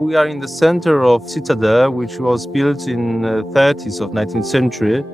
We are in the center of Citadel, which was built in the 30s of 19th century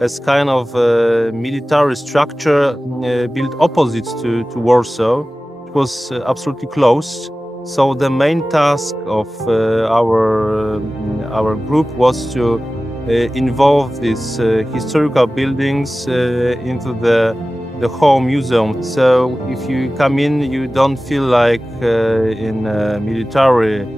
as kind of a military structure uh, built opposite to, to Warsaw. It was uh, absolutely closed. So the main task of uh, our, um, our group was to uh, involve these uh, historical buildings uh, into the, the whole museum. So if you come in, you don't feel like in a military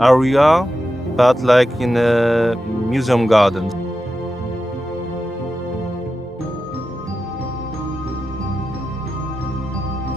area, but like in a museum garden.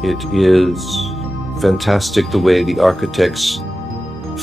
It is fantastic the way the architects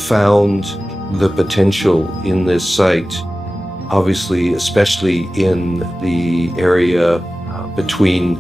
found the potential in this site, obviously, especially in the area uh, between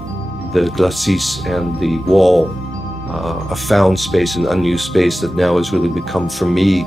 the glacis and the wall, uh, a found space, an unused space that now has really become, for me,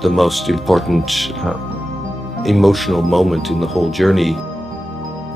the most important uh, emotional moment in the whole journey.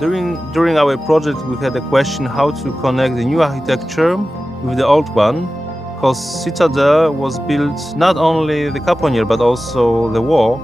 During, during our project, we had a question how to connect the new architecture with the old one, because Citadel was built, not only the caponier, but also the wall,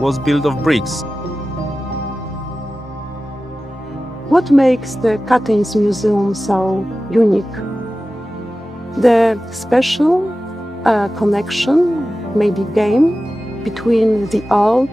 was built of bricks. What makes the Katyń Museum so unique? The special uh, connection, maybe game, between the old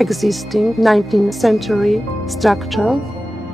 existing 19th century structure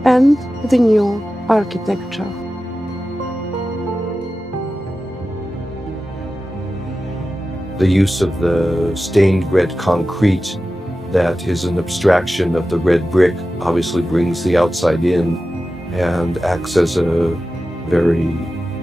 and the new architecture. The use of the stained red concrete that is an abstraction of the red brick obviously brings the outside in and acts as a very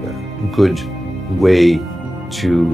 uh, good way to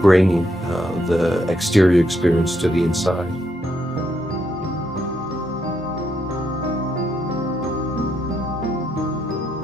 bring uh, the exterior experience to the inside.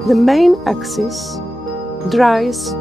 The main axis drives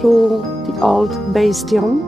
through the old bastion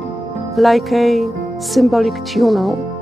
like a symbolic tunnel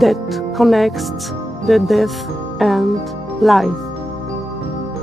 that connects the death and life.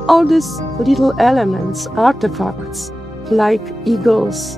All these little elements, artifacts like eagles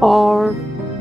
or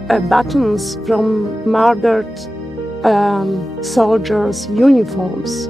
uh, buttons from murdered um, soldiers' uniforms,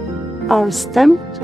are stamped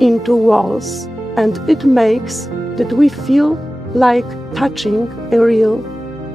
into walls and it makes that we feel like touching a real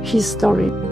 history.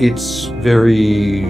It's very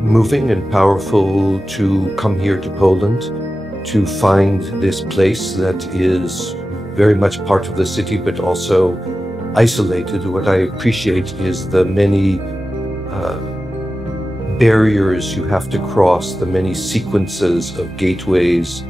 moving and powerful to come here to Poland to find this place that is very much part of the city but also isolated. What I appreciate is the many uh, barriers you have to cross, the many sequences of gateways,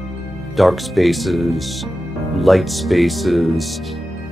dark spaces, light spaces,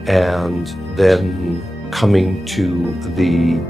and then coming to the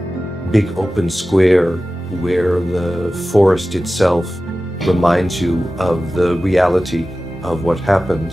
big open square where the forest itself reminds you of the reality of what happened.